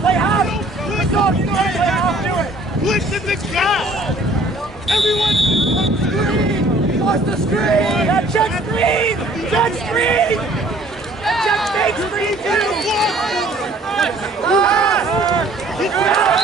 play half. Push up, play do it. Push the ground. Everyone, watch the screen. Yeah, check screen. Check screen. Check fake screen too. Ah.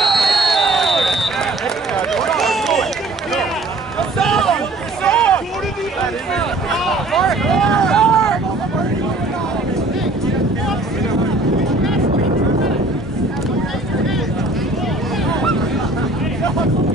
后冲